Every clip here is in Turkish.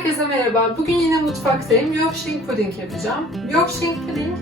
Herkese merhaba. Bugün yine mutfaktayım. Yorkshire pudding yapacağım. Yorkshire pudding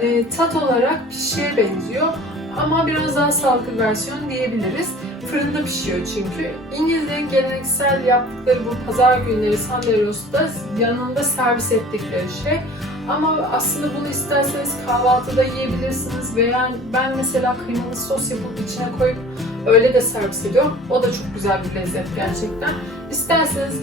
e, tat olarak pişiye benziyor ama biraz daha sağlıklı versiyon diyebiliriz. Fırında pişiyor çünkü. İngilizlerin geleneksel yaptıkları bu pazar günleri Sunday roast'ta yanında servis ettikleri şey. Ama aslında bunu isterseniz kahvaltıda yiyebilirsiniz veya ben mesela kıymalı sos yapıp içine koyup öyle de servis ediyorum. O da çok güzel bir lezzet gerçekten. İsterseniz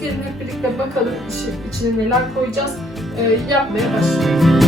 gelin hep birlikte bakalım içi- içine neler koyacağız. Ee, yapmaya başlayalım.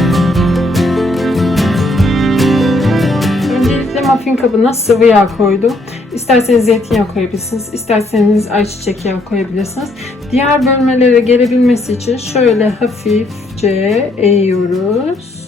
Öncelikle muffin kabına sıvı yağ koydum. İsterseniz zeytinyağı koyabilirsiniz, isterseniz ayçiçek yağı koyabilirsiniz. Diğer bölmelere gelebilmesi için şöyle hafifçe eğiyoruz.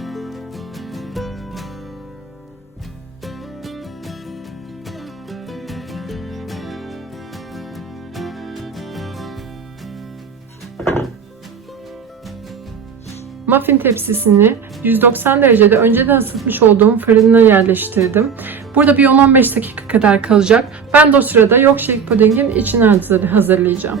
Muffin tepsisini 190 derecede önceden ısıtmış olduğum fırına yerleştirdim. Burada bir 10-15 dakika kadar kalacak. Ben de o sırada Yorkshire puddingin içini hazır- hazırlayacağım.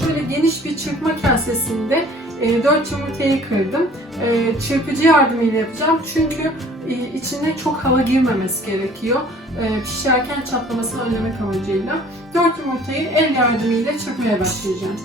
Şöyle geniş bir çırpma kasesinde 4 yumurtayı kırdım. E, Çırpıcı yardımıyla yapacağım çünkü e, içine çok hava girmemesi gerekiyor. E, Pişerken çatlamasını önlemek amacıyla. 4 yumurtayı el yardımıyla çırpmaya başlayacağım.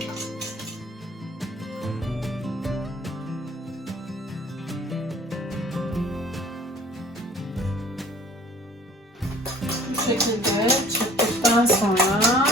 Bu şekilde çırptıktan sonra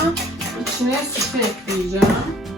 içine sütü ekleyeceğim.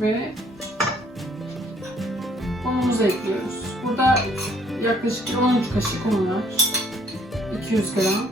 Ve unumuzu ekliyoruz. Burada yaklaşık 13 kaşık un var. 200 gram.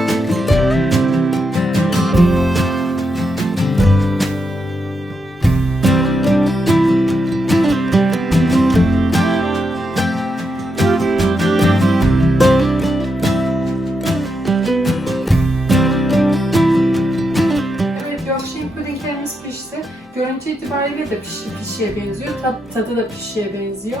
Görüntü itibariyle de pişi, pişiye benziyor. Tat, tadı da pişiye benziyor.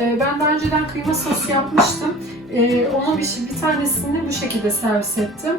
Ee, ben daha önceden kıyma sos yapmıştım. Ee, onun bir, bir tanesini bu şekilde servis ettim.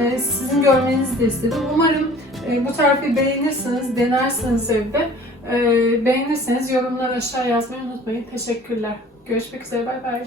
Ee, sizin görmenizi de istedim. Umarım e, bu tarifi beğenirsiniz, denersiniz evde. Ee, beğenirseniz yorumlar aşağı yazmayı unutmayın. Teşekkürler. Görüşmek üzere. Bay bay.